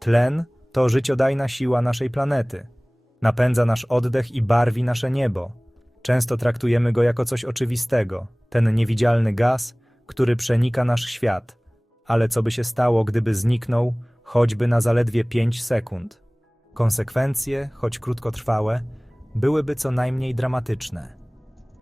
Tlen to życiodajna siła naszej planety. Napędza nasz oddech i barwi nasze niebo. Często traktujemy go jako coś oczywistego, ten niewidzialny gaz, który przenika nasz świat. Ale co by się stało, gdyby zniknął, choćby na zaledwie 5 sekund? Konsekwencje, choć krótkotrwałe, byłyby co najmniej dramatyczne.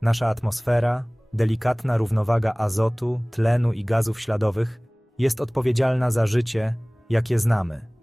Nasza atmosfera, delikatna równowaga azotu, tlenu i gazów śladowych jest odpowiedzialna za życie, jakie znamy.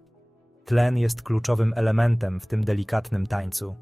Tlen jest kluczowym elementem w tym delikatnym tańcu.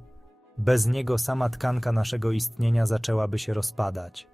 Bez niego sama tkanka naszego istnienia zaczęłaby się rozpadać.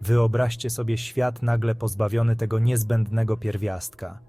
Wyobraźcie sobie świat nagle pozbawiony tego niezbędnego pierwiastka.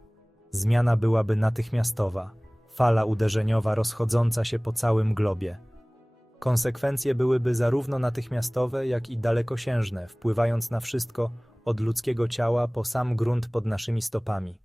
Zmiana byłaby natychmiastowa, fala uderzeniowa rozchodząca się po całym globie. Konsekwencje byłyby zarówno natychmiastowe, jak i dalekosiężne, wpływając na wszystko od ludzkiego ciała po sam grunt pod naszymi stopami.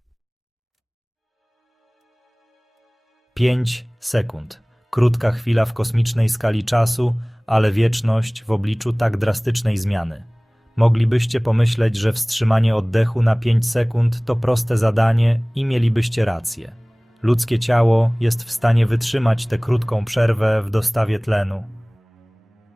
5 sekund. Krótka chwila w kosmicznej skali czasu, ale wieczność w obliczu tak drastycznej zmiany. Moglibyście pomyśleć, że wstrzymanie oddechu na 5 sekund to proste zadanie i mielibyście rację. Ludzkie ciało jest w stanie wytrzymać tę krótką przerwę w dostawie tlenu.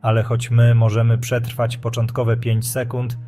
Ale choć my możemy przetrwać początkowe 5 sekund,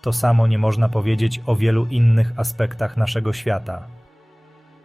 to samo nie można powiedzieć o wielu innych aspektach naszego świata.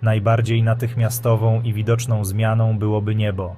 Najbardziej natychmiastową i widoczną zmianą byłoby niebo.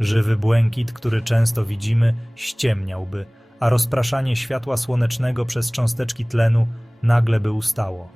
Żywy błękit, który często widzimy, ściemniałby, a rozpraszanie światła słonecznego przez cząsteczki tlenu nagle by ustało.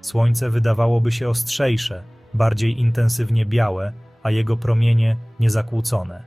Słońce wydawałoby się ostrzejsze, bardziej intensywnie białe, a jego promienie niezakłócone.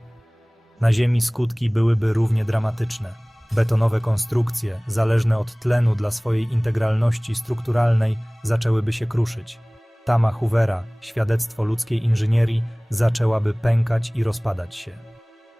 Na Ziemi skutki byłyby równie dramatyczne. Betonowe konstrukcje, zależne od tlenu dla swojej integralności strukturalnej, zaczęłyby się kruszyć. Tama Hoovera, świadectwo ludzkiej inżynierii, zaczęłaby pękać i rozpadać się.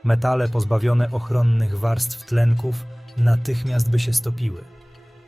Metale pozbawione ochronnych warstw tlenków natychmiast by się stopiły.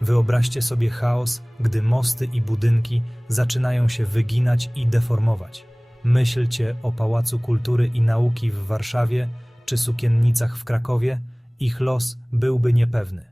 Wyobraźcie sobie chaos, gdy mosty i budynki zaczynają się wyginać i deformować. Myślcie o Pałacu Kultury i Nauki w Warszawie czy sukiennicach w Krakowie, ich los byłby niepewny.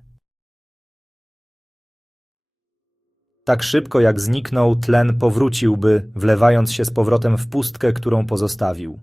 Tak szybko jak zniknął, tlen powróciłby, wlewając się z powrotem w pustkę, którą pozostawił.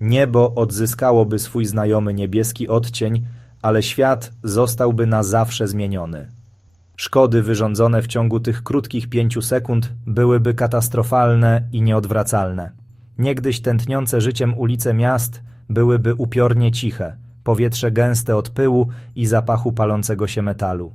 Niebo odzyskałoby swój znajomy niebieski odcień, ale świat zostałby na zawsze zmieniony. Szkody wyrządzone w ciągu tych krótkich pięciu sekund byłyby katastrofalne i nieodwracalne. Niegdyś tętniące życiem ulice miast byłyby upiornie ciche, powietrze gęste od pyłu i zapachu palącego się metalu.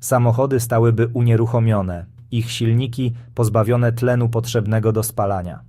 Samochody stałyby unieruchomione, ich silniki pozbawione tlenu potrzebnego do spalania.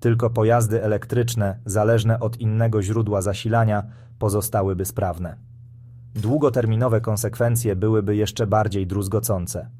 Tylko pojazdy elektryczne, zależne od innego źródła zasilania, pozostałyby sprawne. Długoterminowe konsekwencje byłyby jeszcze bardziej druzgocące.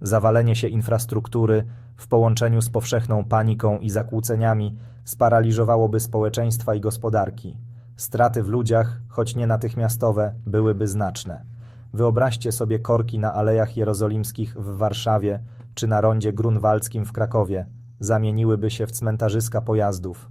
Zawalenie się infrastruktury w połączeniu z powszechną paniką i zakłóceniami sparaliżowałoby społeczeństwa i gospodarki. Straty w ludziach, choć nie natychmiastowe, byłyby znaczne. Wyobraźcie sobie korki na alejach jerozolimskich w Warszawie czy na rondzie grunwaldzkim w Krakowie. Zamieniłyby się w cmentarzyska pojazdów.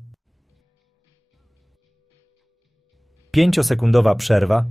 Pięciosekundowa przerwa,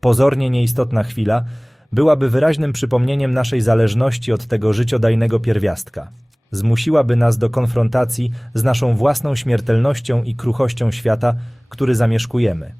pozornie nieistotna chwila, byłaby wyraźnym przypomnieniem naszej zależności od tego życiodajnego pierwiastka. Zmusiłaby nas do konfrontacji z naszą własną śmiertelnością i kruchością świata, który zamieszkujemy.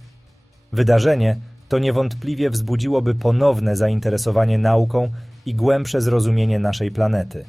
Wydarzenie to niewątpliwie wzbudziłoby ponowne zainteresowanie nauką i głębsze zrozumienie naszej planety.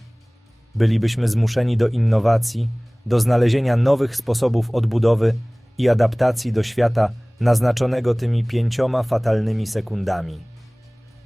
Bylibyśmy zmuszeni do innowacji, do znalezienia nowych sposobów odbudowy i adaptacji do świata naznaczonego tymi pięcioma fatalnymi sekundami.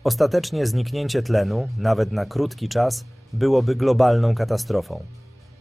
Ostatecznie zniknięcie tlenu, nawet na krótki czas, byłoby globalną katastrofą.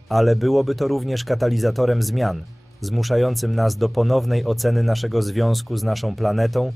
Ale byłoby to również katalizatorem zmian, zmuszającym nas do ponownej oceny naszego związku z naszą planetą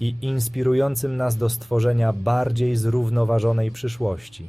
i inspirującym nas do stworzenia bardziej zrównoważonej przyszłości.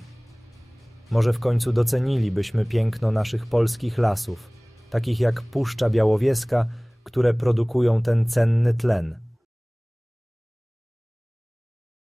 Może w końcu docenilibyśmy piękno naszych polskich lasów, takich jak Puszcza Białowieska, które produkują ten cenny tlen –